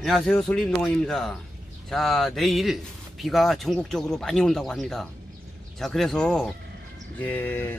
안녕하세요. 솔림농원입니다. 자, 내일 비가 전국적으로 많이 온다고 합니다. 자, 그래서 이제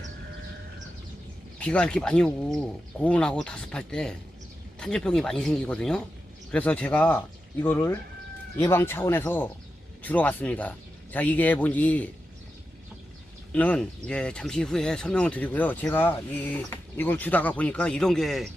비가 이렇게 많이 오고 고온하고 다습할 때 탄저병이 많이 생기거든요. 그래서 제가 이거를 예방 차원에서 주러 왔습니다. 자, 이게 뭔지 는 이제 잠시 후에 설명을 드리고요. 제가 이, 이걸 주다가 보니까 이런 게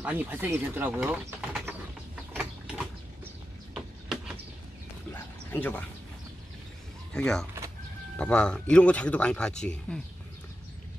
많이 발생이 되더라고요. 앉아봐. 자기야, 봐봐. 이런 거 자기도 많이 봤지? 응.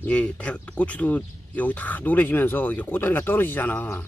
이제 대- 고추도 여기 다 노래지면서 이게 꼬다리가 떨어지잖아.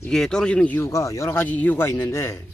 이게 떨어지는 이유가 여러 가지 이유가 있는데,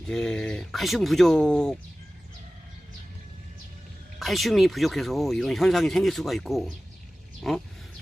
이제 칼슘 부족, 칼슘이 부족해서 이런 현상이 생길 수가 있고, 어?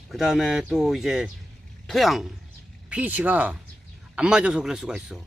그 다음에 또 이제 토양, pH가 안 맞아서 그럴 수가 있어.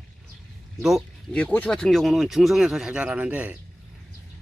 너 이제 고추 같은 경우는 중성에서 잘 자라는데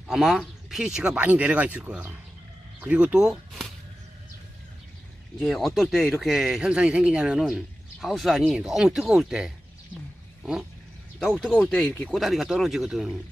아마 pH가 많이 내려가 있을 거야. 그리고 또 이제 어떨 때 이렇게 현상이 생기냐면은 하우스 안이 너무 뜨거울 때, 어? 너무 뜨거울 때 이렇게 꼬다리가 떨어지거든.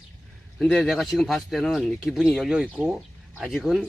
근데 내가 지금 봤을 때는 문이 열려 있고 아직은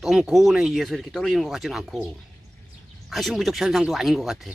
너무 고온에 의해서 이렇게 떨어지는 것 같지는 않고 부족 현상도 아닌 것 같아.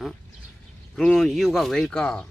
어? 그러면 이유가 왜일까?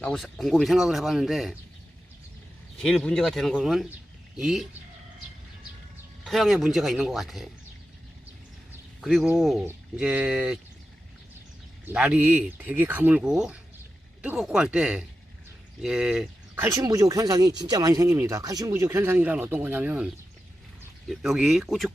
라고 사- 곰곰이 생각을 해봤는데 제일 문제가 되는 거는 이 토양에 문제가 있는 것 같아. 그리고 이제 날이 되게 가물고 뜨겁고 할 때 이제 칼슘 부족 현상이 진짜 많이 생깁니다. 칼슘 부족 현상이란 어떤 거냐면 여- 여기 고추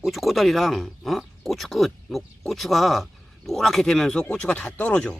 고추 꼬다리랑 어? 고추 끝, 뭐 고추가 노랗게 되면서 고추가 다 떨어져.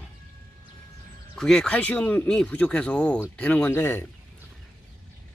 그게 칼슘이 부족해서 되는 건데,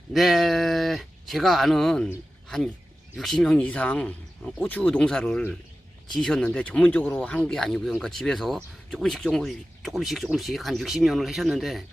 내 제가 아는 한 60년 이상 고추 농사를 지으셨는데 전문적으로 하는 게 아니고요. 그러니까 집에서 조금씩 조금씩 조금씩 조금씩 한 60년을 하셨는데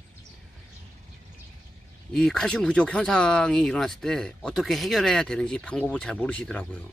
이 칼슘 부족 현상이 일어났을 때 어떻게 해결해야 되는지 방법을 잘 모르시더라고요.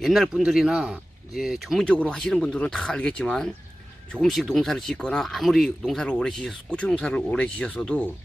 옛날 분들이나 이제 전문적으로 하시는 분들은 다 알겠지만 조금씩 농사를 짓거나 아무리 농사를 오래 지셨 고추 농사를 오래 지셨어도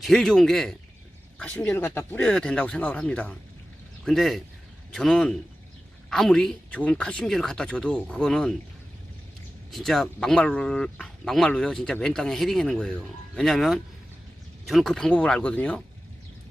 제일 좋은 게 칼슘제를 갖다 뿌려야 된다고 생각을 합니다. 근데 저는 아무리 좋은 칼슘제를 갖다 줘도 그거는 진짜 막말로 막말로요. 진짜 맨 땅에 헤딩하는 거예요. 왜냐하면 저는 그 방법을 알거든요.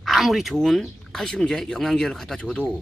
아무리 좋은 칼슘제, 영양제를 갖다 줘도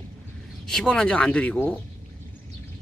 10원 한 장안 들이고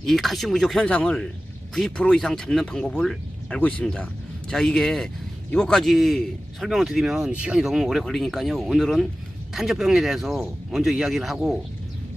이 칼슘 부족 현상을 90% 이상 잡는 방법을 알고 있습니다. 자, 이게 이것까지 설명을 드리면 시간이 너무 오래 걸리니까요. 오늘은 탄저병에 대해서 먼저 이야기를 하고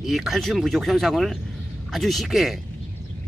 이 칼슘 부족 현상을 아주 쉽게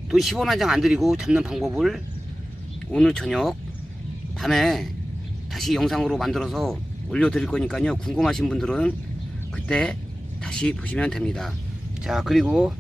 돈 10원 한 장안 들이고 잡는 방법을 오늘 저녁 밤에 다시 영상으로 만들어서 올려드릴 거니까요. 궁금하신 분들은 그때 다시 보시면 됩니다. 자, 그리고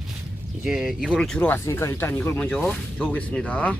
이제 이거를 주러 왔으니까 일단 이걸 먼저 줘보겠습니다.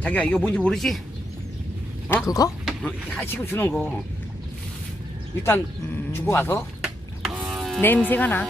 자기야, 이거 뭔지 모르지? 그거? 어, 아, 지금 주는 거. 일단 음. 주고 와서 냄새가 나.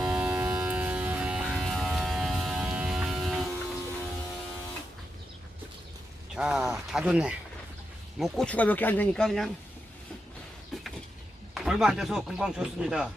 자, 다 좋네. 뭐 고추가 몇 개 안 되니까 그냥 얼마 안 돼서 금방 줬습니다.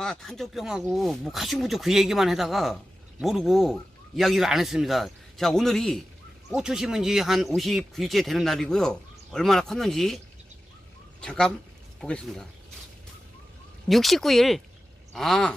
아, 탄저병하고 뭐 부족 그 얘기만 하다가 모르고 이야기를 안 했습니다. 자, 오늘이 고추 심은 지 한 59일째 되는 날이고요. 얼마나 컸는지 잠깐 보겠습니다. 69일. 아,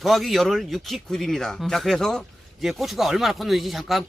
더하기 열흘 69일입니다. 자, 그래서 이제 고추가 얼마나 컸는지 잠깐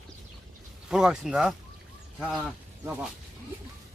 보러 가겠습니다. 자, 이리 와봐.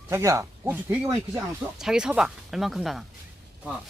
자기야, 고추 되게 많이 크지 않았어? 자기 서봐. 얼만큼 다나. 봐.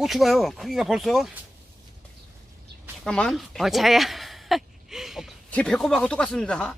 고추가요, 크기가 벌써. 잠깐만. 어, 자야. 제 배꼽하고 똑같습니다.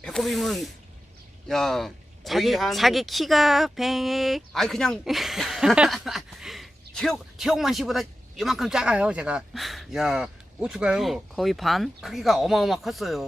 배꼽이면, 야, 자기, 한- 자기 키가 백. 아니, 그냥. 체육, 체육만 씨보다 요만큼 작아요, 제가. 야, 고추가요. 거의 반. 크기가 어마어마 컸어요.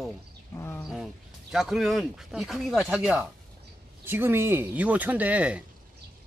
어. 어. 자 그러면 이 크기가 자기야 지금이 2월 초인데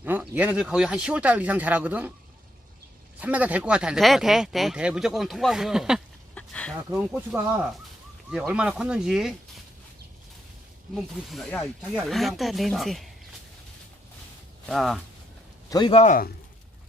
어? 얘네들 거의 한 10월 달 이상 자라거든 3m 될 것 같아 안될 돼, 것 같아 돼, 돼. 어, 돼 무조건 통과고요 자, 그럼 고추가 이제 얼마나 컸는지 한번 보겠습니다. 야, 자기야, 여기 한번 아따. 냄새. 자, 저희가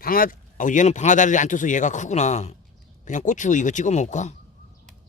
방아, 어, 얘는 방아다리를 안 떠서 얘가 크구나. 그냥 고추 이거 찍어 먹을까?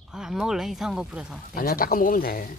아, 안 먹을래 이상한 거 뿌려서. 아니야, 닦아 먹으면 돼.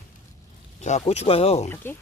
자, 고추가요. 여기?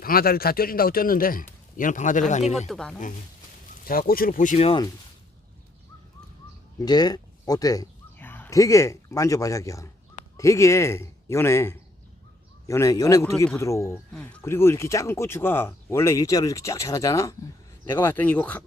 방아다리 다 쪄준다고 쪘는데 얘는 방아다리가 아니네. 것도 많아. 응. 자, 고추를 보시면 이제 어때? 야, 되게 만져봐 자기야. 되게 연해. 연해, 연해고 어, 되게 그렇다. 부드러워. 응. 그리고 이렇게 작은 고추가 원래 일자로 이렇게 쫙 자라잖아? 내가 봤을 땐 이거 카-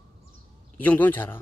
이 정도는 자라.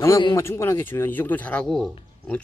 영양분만 충분하게 주면 이 정도는 자라고, 어,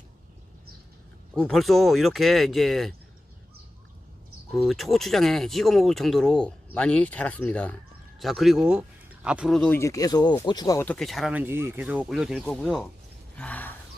그 벌써 이렇게 이제 그 초고추장에 찍어 먹을 정도로 많이 자랐습니다. 자, 그리고 앞으로도 이제 계속 고추가 어떻게 자라는지 계속 올려드릴 거고요.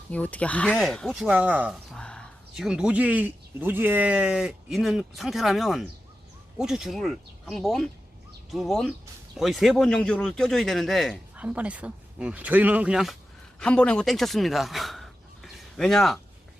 이거 어떻게 하? 이게 고추가 지금 노지에, 노지에 있는 상태라면 고추 줄을 한 번, 두 번, 거의 세 번 정도를 쪄줘야 되는데 한 번 했어. 어, 저희는 그냥 한 번 하고 땡쳤습니다. 왜냐?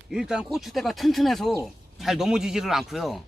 일단 고추대가 튼튼해서 잘 넘어지지를 않고요.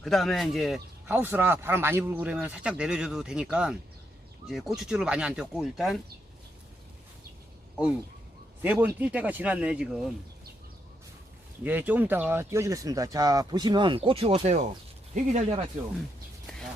그 다음에 이제 하우스라 바람 많이 불고 그러면 살짝 내려줘도 되니까 이제 고추줄을 많이 안 뗐고 일단 어유 네번 뛸 때가 지났네 지금 이제 조금 있다가 띄워주겠습니다. 자 보시면 고추 어때요? 되게 잘 자랐죠?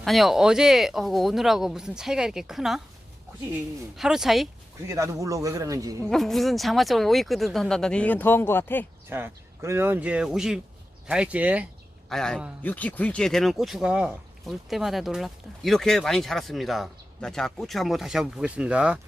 아니 어제 하고 오늘하고 무슨 차이가 이렇게 크나? 크지. 하루 차이? 그게 나도 몰라 왜 그러는지. 뭐 무슨 장마처럼 오이 끄듯 한다. 나 이건 더한 거 같아. 자, 그러면 이제 54일째, 아니, 아니, 와. 69일째 되는 고추가 올 때마다 놀랍다. 이렇게 많이 자랐습니다. 자, 자, 고추 한번 다시 한번 보겠습니다.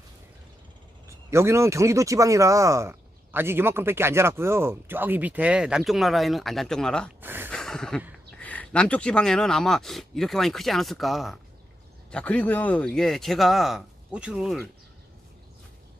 여기는 경기도 지방이라 아직 이만큼밖에 안 자랐고요. 저기 밑에 남쪽 나라에는, 아, 남쪽 나라? 남쪽 지방에는 아마 이렇게 많이 크지 않았을까. 자, 그리고요, 이게 제가 고추를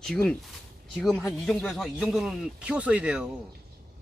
지금, 지금 한 이 정도에서 이 정도는 키웠어야 돼요.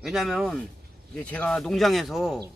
왜냐면 이제 제가 농장에서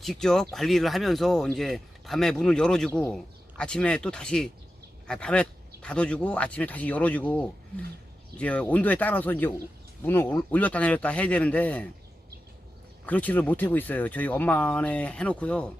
직접 관리를 하면서 이제 밤에 문을 열어주고 아침에 또 다시 아니, 밤에 닫아주고 아침에 다시 열어주고 이제 온도에 따라서 이제 문을 올- 올렸다 내렸다 해야 되는데 그렇지를 못하고 있어요. 저희 엄마네 해놓고요.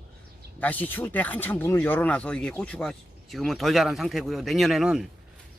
날씨 추울 때 한참 문을 열어놔서 이게 고추가 지금은 덜 자란 상태고요. 내년에는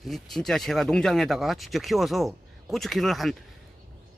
이- 진짜 제가 농장에다가 직접 키워서 고추키를 한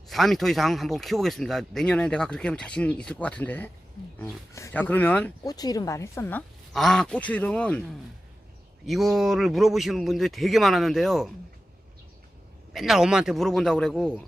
4m 이상 한번 키워보겠습니다. 내년에 내가 그렇게 하면 자신 있을 것 같은데. 어. 자 그러면 고추 이름 말했었나? 아 고추 이름은 응. 이거를 물어보시는 분들이 되게 많았는데요. 맨날 엄마한테 물어본다고 그러고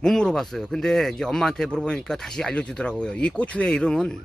못 물어봤어요. 근데 이제 엄마한테 물어보니까 다시 알려주더라고요. 이 고추의 이름은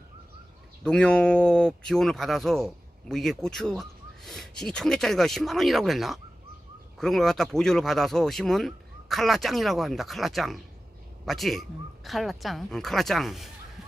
농협 지원을 받아서 뭐 이게 고추 이 청개짜리가 10만 원이라고 그랬나? 그런 걸 갖다 보조를 받아서 심은 칼라짱이라고 합니다. 칼라짱. 맞지? 응. 칼라짱. 응, 칼라짱.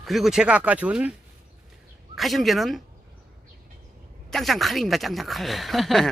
그리고 제가 아까 준 칼슘제는 짱짱 칼입니다. 짱짱 칼.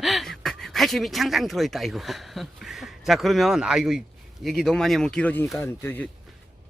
칼슘이 짱짱 들어있다 이거. 자 그러면 아 이거 얘기 너무 많이 하면 길어지니까 저, 저,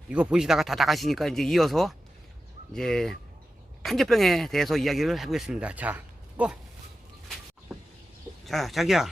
이거 보시다가 다 나가시니까 이제 이어서 이제 탄저병에 대해서 이야기를 해보겠습니다. 자, 고. 자 자기야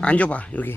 앉아봐 여기.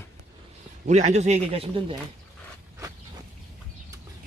우리 앉아서 얘기하기가 힘든데.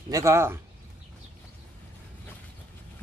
내가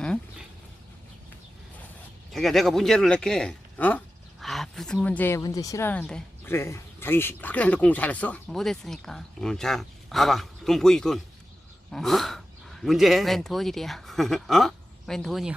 응? 자기야 내가 문제를 낼게 어? 아 무슨 문제 문제 싫어하는데 그래 자기 시- 학교 다닐 때 공부 잘했어? 못했으니까. 어, 자 봐봐 돈 보이지 돈 어? 문제 웬 돈이야? 어? 웬 돈이요?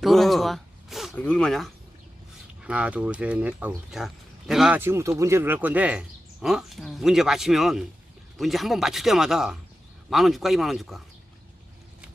돈은 이거- 좋아. 이거 얼마냐? 하나 둘셋넷 아우 자 내가 지금부터 문제를 낼 건데 어? 응. 문제 맞히면 문제 한 번 맞출 때마다 만 원 줄까 이만 원 줄까?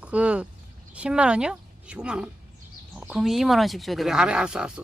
그 10만 원이요? 15만 원? 어, 그럼 2만 원씩 줘야 그래 되겠네. 알아 알았어 알았어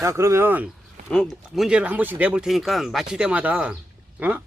자 그러면 어, 문제를 한 번씩 내볼 테니까 맞힐 때마다 어?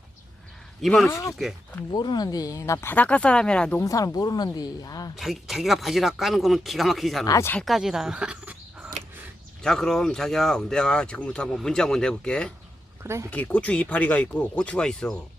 2만 원씩 아. 줄게 모르는데 나 바닷가 사람이라 농사는 모르는데 아, 자기, 자기가 바지락 까는 거는 기가 막히잖아. 아 잘까지 나 자, 그럼 자기야, 내가 지금부터 한번 문제 한번 내볼게. 그래 이렇게 고추 이파리가 있고 고추가 있어.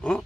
어?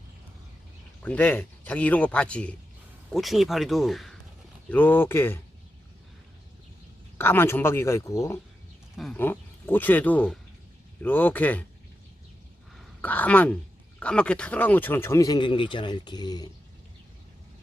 근데 자기 이런 거 봤지? 고추 이파리도 이렇게 까만 점박이가 있고, 응. 어? 고추에도 이렇게 까만 까맣게 타들어간 것처럼 점이 생긴 게 있잖아요 이렇게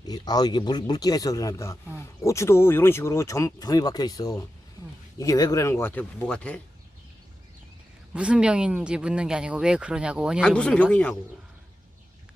이- 아 이게 물, 물기가 있어 그러나 보다 어. 고추도 이런 식으로 점, 점이 박혀 있어 이게 왜 그러는 것 같아 뭐 같아 무슨 병인지 묻는 게 아니고 왜 그러냐고 원인을 아니 무슨? 병이냐고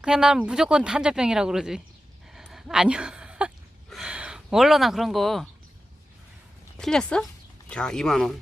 그냥 난 무조건 탄저병이라 그러지. 아니요. 몰라 나 그런 거. 틀렸어? 자 2만 원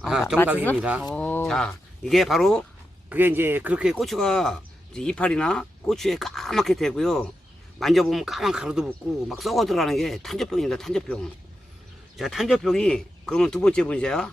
아, 아, 정답입니다 맞았어? 오. 자 이게 바로 그게 이제 그렇게 고추가 이제 이파리나 고추에 까맣게 되고요 만져보면 까만 가루도 붙고 막 썩어 들어가는 게 탄저병입니다 탄저병 자 탄저병이 그러면 두 번째 문제야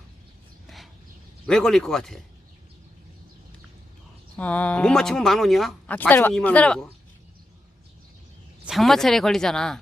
왜 걸릴 것 같아 어. 못 맞히면 만 원이야 아, 기다려봐, 맞히면 2만 기다려봐. 원이고 장마철에 걸리잖아.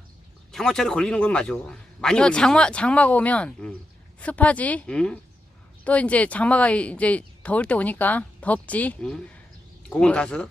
장마철에 걸리는 건 맞아 많이 너 걸리지 장마 장마가 오면 응. 습하지. 응? 또 이제 장마가 이제 더울 때 오니까 덥지. 응? 고운 뭐, 다섯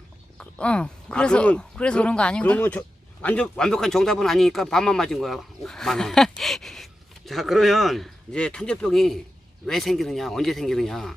응. 그래서 그러면- 그래서 그럼- 오는 거 아닌가? 그러면 저, 완전 완벽한 정답은 아니니까 반만 맞은 거야. 만 원. 자, 그러면 이제 탄저병이 왜 생기느냐, 언제 생기느냐.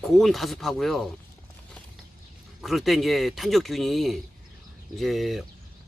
고온 다습하고요. 그럴 때 이제 탄저균이 이제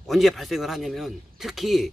언제 발생을 하냐면 특히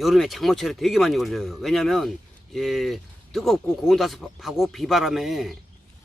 여름에 장마철에 되게 많이 걸려요. 왜냐면 이제 뜨겁고 고온 다습하고 비바람에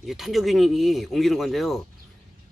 이제 탄저균이 옮기는 건데요.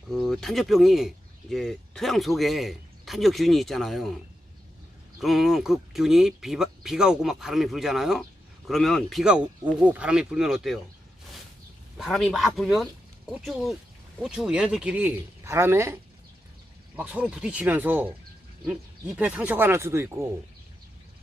그 탄저병이 이제 토양 속에 탄저균이 있잖아요. 그러면 그 균이 비바, 비가 오고 막 바람이 불잖아요. 그러면 비가 오, 고 바람이 불면 어때요? 바람이 막 불면 고추 고추 얘네들끼리 바람에 막 서로 부딪히면서 응? 잎에 상처가 날 수도 있고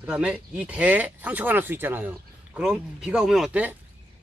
그 다음에 이 대에 상처가 날 수 있잖아요. 그럼 비가 오면 어때?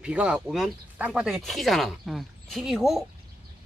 비가 오면 땅바닥에 튀기잖아. 응. 튀기고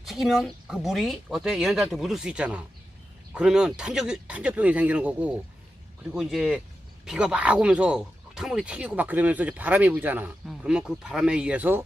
튀기면 그 물이 어때 얘네들한테 묻을 수 있잖아. 그러면 탄저 탄저병이 생기는 거고 그리고 이제 비가 막 오면서 흙탕물이 튀기고 막 그러면서 이제 바람이 불잖아. 응. 그러면 그 바람에 의해서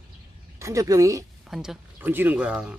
탄저병이 번져. 번지는 거야.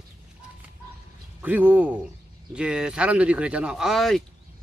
그리고 이제 사람들이 그랬잖아. 아,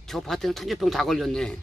저 밭에는 탄저병 다 걸렸네.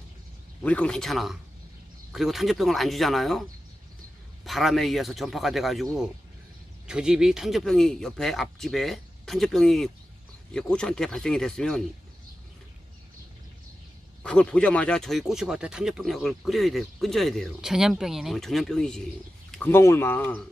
우리 건 괜찮아. 그리고 탄저병을 안 주잖아요. 바람에 의해서 전파가 돼가지고 저 집이 탄저병이 옆에 앞집에 탄저병이 이제 고추한테 발생이 됐으면 그걸 보자마자 저희 고추밭에 탄저병 약을 끓여야 돼요. 끈져야 돼요. 전염병이네. 어, 전염병이지. 금방 옮아.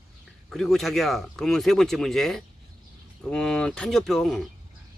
그리고 자기야, 그러면 세 번째 문제. 그러면 탄저병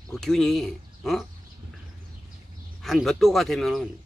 그 균이 어? 한 몇 도가 되면은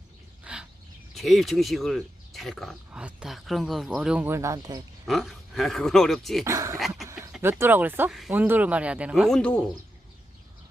제일 증식을 잘할까? 맞다. 그런 거 어려운 걸 나한테. 어? 그건 어렵지. 몇 도라고 그랬어? 온도를 말해야 되는 그 거야? 온도.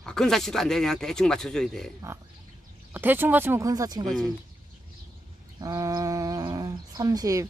아, 근사치도 안 돼. 그냥 대충 맞춰줘야 돼. 대충 맞추면 근사친 거지. 음. 어, 30,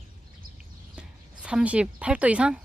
38도 이상?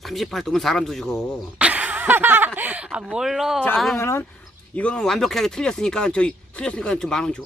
38도면 사람도 죽어. 아, 몰라. 자, 아, 그러면은 이거는 완벽하게 틀렸으니까 저희 틀렸으니까 좀만원 줘.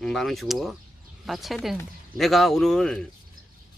응, 만원 주고. 맞춰야 되는데. 내가 오늘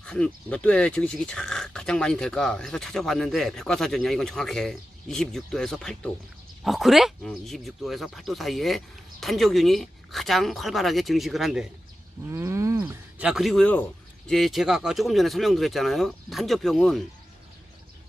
한 몇 도의 증식이 차- 가장 많이 될까 해서 찾아봤는데 백과사전이야 이건 정확해 26도에서 8도 아, 그래? 26도에서 8도 사이에 탄저균이 가장 활발하게 증식을 한대 음, 자 그리고요 이제 제가 아까 조금 전에 설명드렸잖아요 탄저병은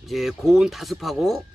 이제 고온 다습하고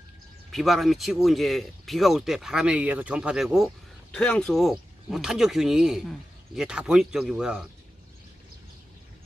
비바람이 치고 이제 비가 올 때 바람에 의해서 전파되고 토양 속 어, 음. 탄저균이 음. 이제 다 번, 저기 뭐야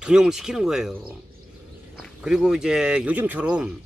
전염을 시키는 거예요. 그리고 이제 요즘처럼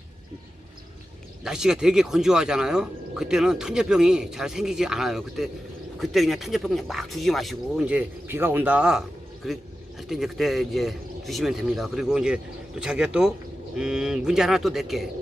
날씨가 되게 건조하잖아요. 그때는 탄저병이 잘 생기지 않아요. 그때 그때 그냥 탄저병 그냥 막 주지 마시고 이제 비가 온다. 그래 할때 이제 그때 이제 주시면 됩니다. 그리고 이제 또 자기가 또 음, 문제 하나 또 낼게.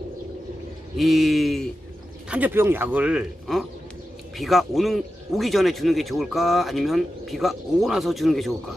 이 탄저병 약을 어? 비가 오는 오기 전에 주는 게 좋을까 아니면 비가 오고 나서 주는 게 좋을까?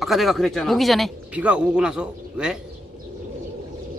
아까 내가 그랬잖아. 오기 전에. 비가 오고 나서 왜?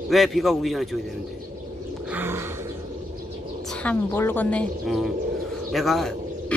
왜 비가 오기 전에 줘야 되는데? 참, 모르겠네. 어, 내가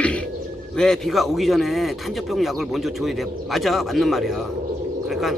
왜 비가 오기 전에 탄저병 약을 먼저 줘야 돼? 맞아, 맞는 말이야. 그러니까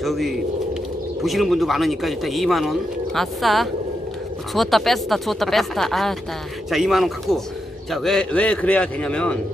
저기 보시는 분도 많으니까 일단 2만 원. 아싸. 뭐 주웠다 뺐다, 주웠다 뺐다. 아, 따. 자, 2만 원 갖고. 자, 왜 왜 그래야 되냐면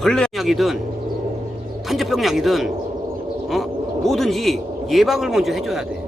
벌레 약이든 탄저병 약이든 어? 뭐든지 예방을 먼저 해줘야 돼.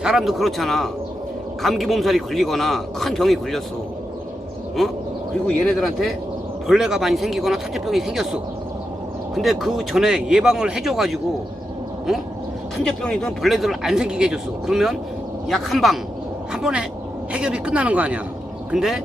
사람도 그렇잖아. 감기 몸살이 걸리거나 큰 병이 걸렸어. 어? 그리고 얘네들한테 벌레가 많이 생기거나 탄저병이 생겼어. 근데 그 전에 예방을 해줘가지고 어? 탄저병이든 벌레들을 안 생기게 해줬어. 그러면 약 한 방, 한 번에 해결이 끝나는 거 아니야. 근데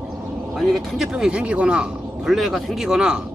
만약에 탄저병이 생기거나 벌레가 생기거나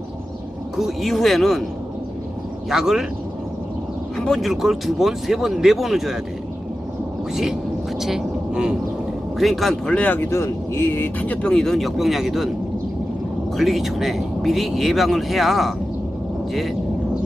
그 이후에는 약을 한 번 줄 걸 두 번, 세 번, 네 번을 줘야 돼. 그지? 그치. 응. 그러니까 벌레약이든 이 탄저병이든 역병약이든 걸리기 전에 미리 예방을 해야 이제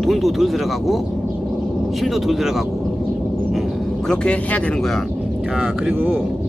돈도 덜 들어가고 힘도 덜 들어가고 응. 그렇게 해야 되는 거야. 자 그리고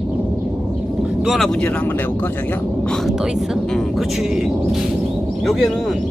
또 하나 문제를 한번 내볼까 자기야? 아, 또 있어? 응, 그렇지. 여기에는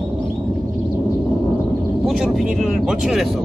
고추로 비닐을 멀칭을 했어.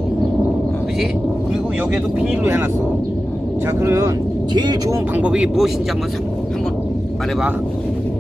그지? 그리고 여기에도 비닐로 해놨어. 자, 그러면 제일 좋은 방법이 무엇인지 한번 사- 한번 말해봐.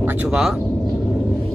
맞춰봐.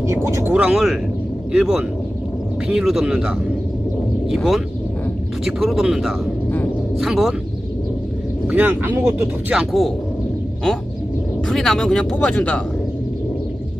이 고추 고랑을 1번 비닐로 덮는다. 2번 응. 부직포로 덮는다. 응. 3번 그냥 아무것도 덮지 않고 어? 풀이 나면 그냥 뽑아준다.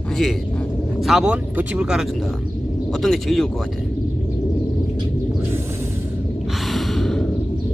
그지? 응. 4번 볏짚을 깔아준다. 어떤 게 제일 좋을 것 같아?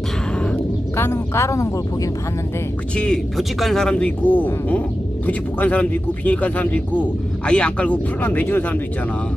다 까는 까르는 걸 보긴 봤는데 그치 볏짚 깐 사람도 있고 응. 어? 부직포 깐 사람도 있고 비닐 깐 사람도 있고 아예 안 깔고 풀만 매주는 사람도 있잖아.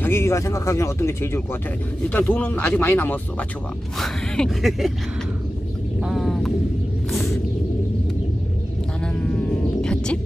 자기가 생각하기엔 어떤 게 제일 좋을 것 같아? 일단 돈은 아직 많이 남았어. 맞춰봐. 어, 나는 볏짚?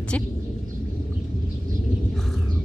응? 볏짚?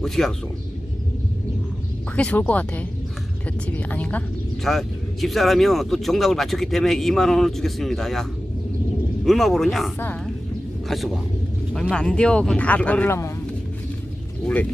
어떻게 알았어? 그게 좋을 것 같아. 볏짚이 아닌가? 자 집사람이요 또 정답을 맞췄기 때문에 2만 원을 주겠습니다. 야 얼마 벌었냐? 싸. 가서 봐. 얼마 안 돼요. 그거 다 그래, 안 돼. 벌으려면. 원래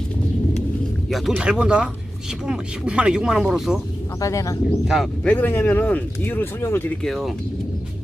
야 돈 잘 번다 10분 10분 만에 6만 원 벌었어 아빠 되나? 자왜 그러냐면은 이유를 설명을 드릴게요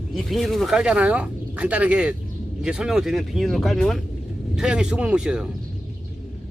이 비닐을 깔잖아요 간단하게 이제 설명을 드리면 비닐을 깔면 토양이 숨을 못 쉬어요.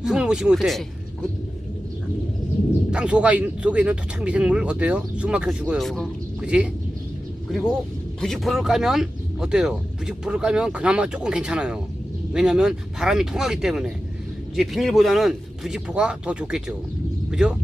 숨을 못 쉬면 어때? 그치. 땅 속에, 속에 있는 토착 미생물 어때요? 숨 막혀 죽어요. 죽어. 그지? 그리고 부직포를 까면 어때요? 부직포를 까면 그나마 조금 괜찮아요. 왜냐면 바람이 통하기 때문에. 이제 비닐보다는 부직포가 더 좋겠죠. 그죠?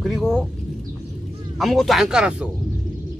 그리고 아무것도 안 깔았어.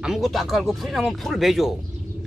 아무것도 안 깔고 풀이 나면 풀을 매줘.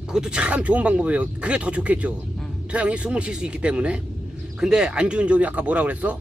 그것도 참 좋은 방법이에요. 그게 더 좋겠죠. 응. 토양이 숨을 쉴 수 있기 때문에 근데 안 좋은 점이 아까 뭐라 그랬어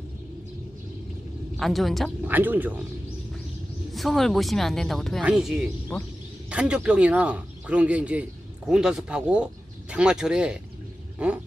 안 좋은 점? 안 좋은 점 숨을 못 쉬면 안 된다고 토양. 아니지 뭐? 탄저병이나 그런 게 이제 고온다습하고 장마철에 어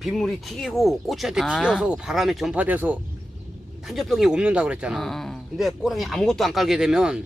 빗물이 튀기고 고추한테 아. 튀겨서 바람에 전파돼서 탄저병이 옵는다 그랬잖아. 어, 근데 꼬랑이 아무것도 안 깔게 되면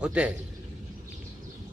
어때?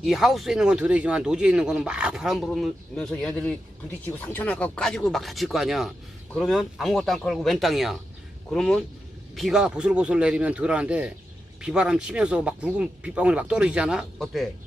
이 하우스에 있는 건 덜해지만 노지에 있는 거는 막 바람 불으면서 얘네들이 부딪히고 상처 나고 까지고 막 다칠 거 아니야. 그러면 아무것도 안 깔고 맨 땅이야. 그러면 비가 보슬보슬 내리면 덜하는데 비바람 치면서 막 굵은 빗방울이 막 떨어지잖아. 어때?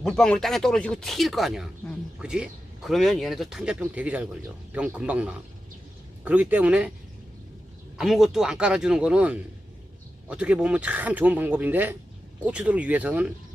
물방울이 땅에 떨어지고 튀길 거 아니야. 응. 그지? 그러면 얘네들 탄저병 되게 잘 걸려. 병 금방 나. 그렇기 때문에 아무것도 안 깔아주는 거는 어떻게 보면 참 좋은 방법인데 고추들을 위해서는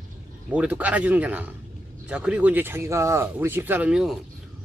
뭐래도 깔아주는 게 나아. 자, 그리고 이제 자기가 우리 집사람이요.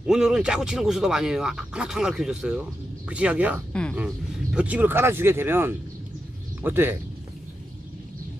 오늘은 짜고 치는 고수도 많이 해요. 아, 하나도 안 가르쳐 줬어요. 그치, 자기야? 응. 응. 볏짚을 깔아주게 되면 어때?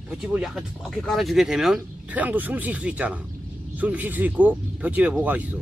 볏짚을 약간 두껍게 깔아주게 되면 토양도 숨 쉴 수 있잖아. 숨 쉴 수 있고 볏짚에 뭐가 있어?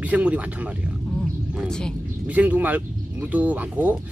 미생물이 많단 말이야. 응. 그치. 미생도 말, 물도 많고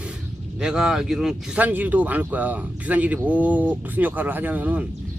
내가 알기로는 규산질도 많을 거야. 규산질이 뭐 무슨 역할을 하냐면은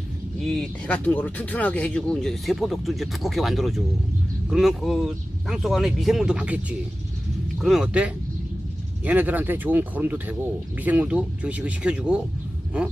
이 대 같은 거를 튼튼하게 해주고 이제 세포벽도 이제 두껍게 만들어줘. 그러면 그 땅속 안에 미생물도 많겠지. 그러면 어때? 얘네들한테 좋은 거름도 되고 미생물도 증식을 시켜주고 어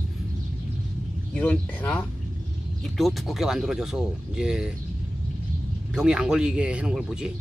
이런 대나 잎도 두껍게 만들어져서 이제 병이 안 걸리게 하는 걸 뭐지?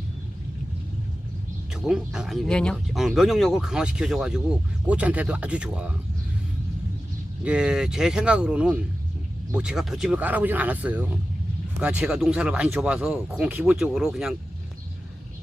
적응? 아, 아니 면역? 어, 면역력을 강화시켜줘 가지고 꽃한테도 아주 좋아. 이제 제 생각으로는 뭐 제가 볏짚을 깔아보진 않았어요. 그러니까 제가 농사를 많이 줘봐서 그건 기본적으로 그냥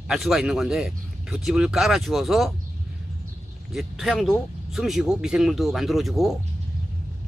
알 수가 있는 건데 볏짚을 깔아 주어서 이제 토양도 숨쉬고 미생물도 만들어주고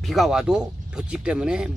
비가 와도 볏짚 때문에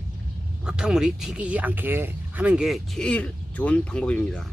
흙탕물이 튀기지 않게 하는 게 제일 좋은 방법입니다.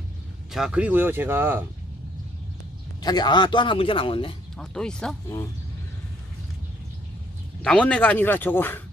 자 그리고요 제가 자기 아 또 하나 문제 남았네. 어, 또 있어? 어. 남원내가 아니라 저거 응?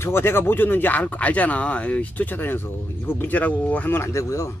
저거 내가 뭐 줬는지 알, 알잖아 에이, 쫓아다녀서 이거 문제라고 하면 안 되고요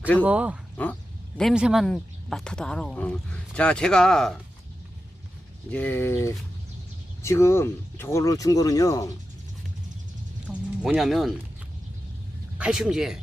그래도 저거 어? 냄새만 맡아도 알아. 어. 자 제가 이제 지금 저거를 준 거는요 음. 뭐냐면 칼슘제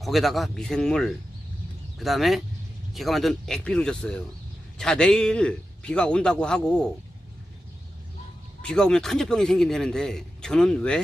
거기다가 미생물 그 다음에 제가 만든 액비를 줬어요 자 내일 비가 온다고 하고 비가 오면 탄저병이 생긴다는데 저는 왜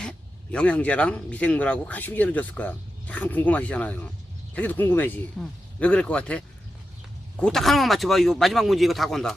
영양제랑 미생물하고 칼슘제를 줬을까 참 궁금하시잖아요 자기도 궁금하지 응. 왜 그럴 것 같아 그거 딱 하나만 맞춰봐 이거 마지막 문제 이거 다 건다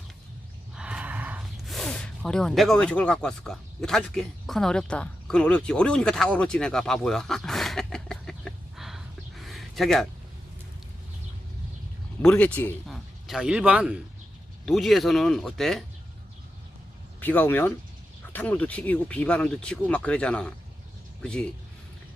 어려운데. 내가 왜? 저걸 갖고 왔을까 이거 다 줄게 그건 어렵다. 그건 어렵지. 어려우니까 다 어렵지, 내가 바보야. 자기야, 모르겠지. 응. 자, 일반 노지에서는 어때? 비가 오면 흙탕물도 튀기고 비바람도 튀고 막 그러잖아. 그지?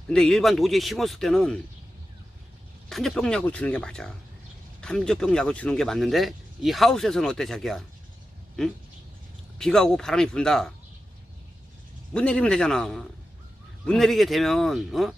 근데 일반 노지에 심었을 때는 탄저병 약을 주는 게 맞아. 탄저병 약을 주는 게 맞는데 이 하우스에서는 어때, 자기야? 응? 비가 오고 바람이 분다. 문 내리면 되잖아. 문 내리게 되면 어?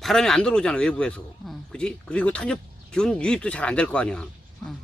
바람이 안 들어오잖아 외부에서. 응. 그지? 그리고 탄저 기운 유입도 잘 안 될 거 아니야. 응.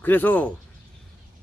그래서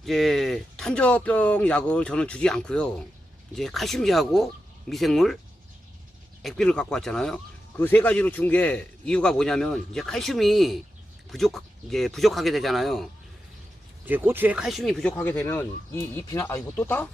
이제 탄저병 약을 저는 주지 않고요. 이제 칼슘제하고 미생물, 액비를 갖고 왔잖아요. 그 세 가지로 준 게 이유가 뭐냐면 이제 칼슘이 부족 이제 부족하게 되잖아요. 이제 고추에 칼슘이 부족하게 되면 이 잎이나 아 이거 또 따?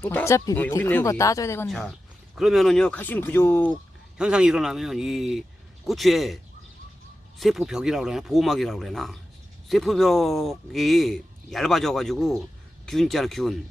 또 따? 어차피 어, 밑에 여기 있네, 큰거 여기. 따줘야 되겠네. 자, 그러면은요, 칼슘 부족 현상이 일어나면 이 고추에 세포벽이라고 그러나, 보호막이라고 그러나, 세포벽이 얇아져 가지고 균 있잖아, 균.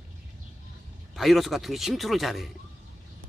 바이러스 같은 게 침투를 잘해.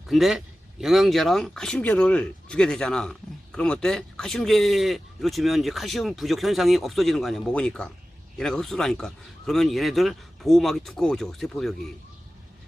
근데 영양제랑 칼슘제를 주게 되잖아. 그럼 어때? 칼슘제로 주면 이제 칼슘 부족 현상이 없어지는 거 아니야, 먹으니까. 얘네가 흡수를 하니까. 그러면 얘네들 보호막이 두꺼워져, 세포벽이.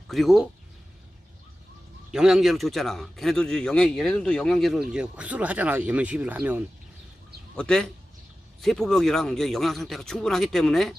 그리고 영양제를 줬잖아. 걔네도 이제 영양, 얘네들도 영양제를 이제 흡수를 하잖아. 예면 시비를 하면. 어때? 세포벽이랑 이제 영양 상태가 충분하기 때문에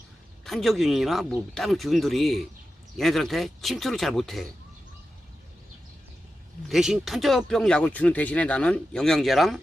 탄저균이나 뭐 다른 균들이 얘네들한테 침투를 잘 못해. 대신 탄저병 약을 주는 대신에 나는 영양제랑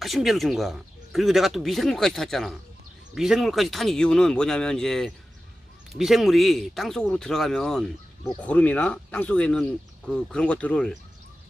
칼슘제를 준 거야. 그리고 내가 또 미생물까지 탔잖아. 미생물까지 탄 이유는 뭐냐면 이제 미생물이 땅 속으로 들어가면 뭐 거름이나 땅 속에 있는 그 그런 것들을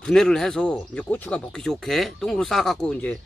분해를 해서 이제 고추가 먹기 좋게 똥으로 싸갖고 이제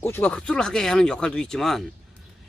고추가 흡수를 하게 하는 역할도 있지만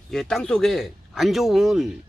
이제 땅 속에 안 좋은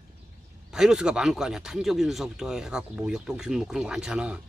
바이러스가 많을 거 아니야. 탄저균서부터 해갖고 뭐 역병균 뭐 그런 거 많잖아.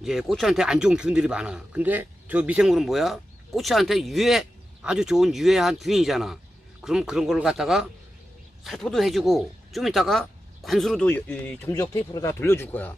이제 고추한테 안 좋은 균들이 많아. 근데 저 미생물은 뭐야? 고추한테 유해 아주 좋은 유해한 균이잖아. 그럼 그런 거를 갖다가 살포도 해주고 좀 이따가 관수로도 점적 테이프로 다 돌려줄 거야.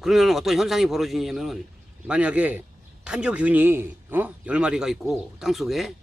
그러면 어떤 현상이 벌어지냐면은 만약에 탄저균이 어? 10마리가 있고 땅 속에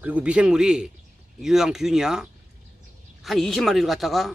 그리고 미생물이 유해한 균이야 한 20마리를 갖다가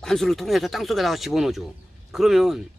관수를 통해서 땅 속에다가 집어넣어줘. 그러면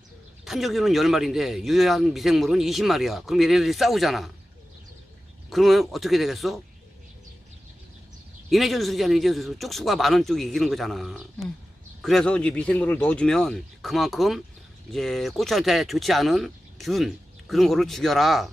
탄저균은 10마리인데 유해한 미생물은 20마리야. 그럼 얘네들이 싸우잖아. 그러면 어떻게 되겠어? 인해 전술이지 않은 인해 전술 쪽수가 많은 쪽이 이기는 거잖아. 응. 그래서 이제 미생물을 넣어주면 그만큼 이제 고추한테 좋지 않은 균 그런 거를 죽여라.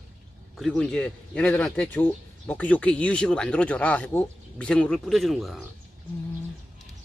그리고 이제 얘네들한테 조, 먹기 좋게 이유식을 만들어줘라 하고 미생물을 뿌려주는 거야. 음,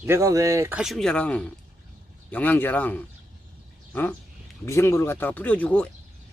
내가 왜 칼슘제랑 영양제랑 어? 미생물을 갖다가 뿌려주고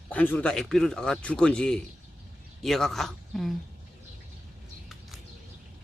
관수로다 액비로다가 줄 건지 이해가 가? 음.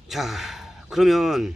자, 그러면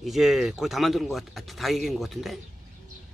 이제 거의 다 만드는 것 같, 아, 다 얘기한 것 같은데?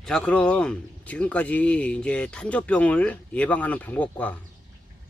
자, 그럼 지금까지 이제 탄저병을 예방하는 방법과,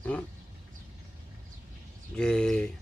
어? 이제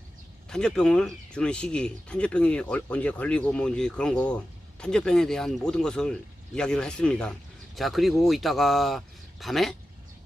탄저병을 주는 시기, 탄저병이 얼- 언제 걸리고 뭐 이제 그런 거, 탄저병에 대한 모든 것을 이야기를 했습니다. 자, 그리고 이따가 밤에?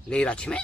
내일 아침에?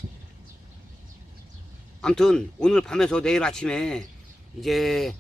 아무튼 오늘 밤에서 내일 아침에 이제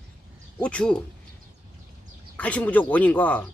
고추 칼슘 부족 원인과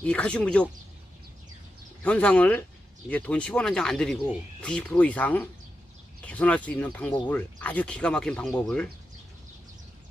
이 칼슘 부족 현상을 이제 돈 10원 한 장 안 드리고 90% 이상 개선할 수 있는 방법을 아주 기가 막힌 방법을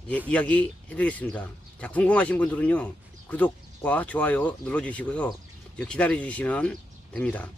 이제 이야기 해드리겠습니다. 자 궁금하신 분들은요 구독과 좋아요 눌러주시고요. 이제 기다려주시면 됩니다.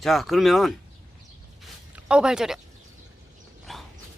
자, 그러면 어우 발저려.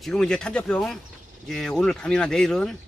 지금은 이제 탄저병, 이제 오늘 밤이나 내일은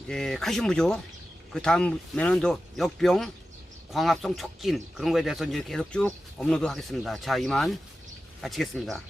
이제 칼슘 부족, 그 다음에는 또 역병, 광합성 촉진 그런 거에 대해서 이제 계속 쭉 업로드 하겠습니다. 자, 이만 마치겠습니다.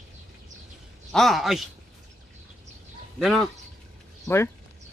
아, 아이씨. 내놔. 뭘?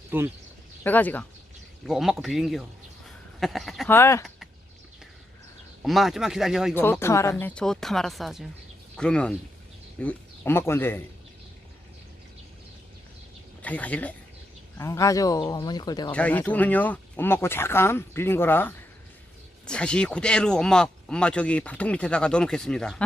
돈. 몇 가지가? 이거 엄마 거 빌린겨. 헐. 엄마 좀만 기다려. 이거 엄마 좋다 거니까. 말았네. 좋다 말았어 아주. 그러면 이거 엄마 건데 자기 가질래? 안 가져. 어머니 걸 내가 자, 왜이 가져. 돈은요 엄마 거 잠깐 빌린 거라 다시 그대로 엄마 엄마 저기 밥통 밑에다가 넣어놓겠습니다.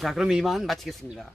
자, 그럼 이만 마치겠습니다.